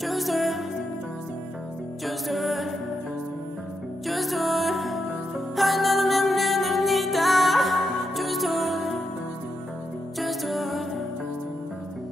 Чувствую, чувствую, чувствую Она на мне, мне нужна не та Чувствую, чувствую,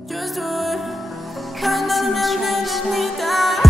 чувствую Она на мне, мне нужна не та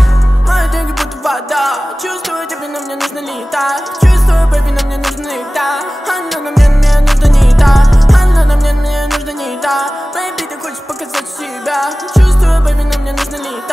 Мои деньги будто вода Чувствую, тебе на мне нужно летать Чувствую, baby, на мне нужно летать Она на мне, мне нужна не та Она на мне, мне нужна не та Baby, ты хочешь показать себя Чувствую, baby, на мне нужно летать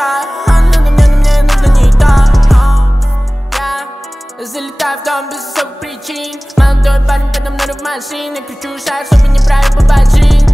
залетаю в дом без особых причин. Молодой парень подо мной в машине Кричу шаг, чтобы не править бабаджин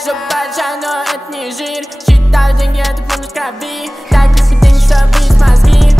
Чтобы большая, но это не жир Считаю деньги, это помощь крови. Так если деньги, чтобы из мозги.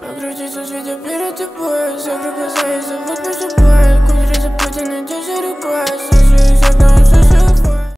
Покрутиться в видео перед тобой Закрой глаза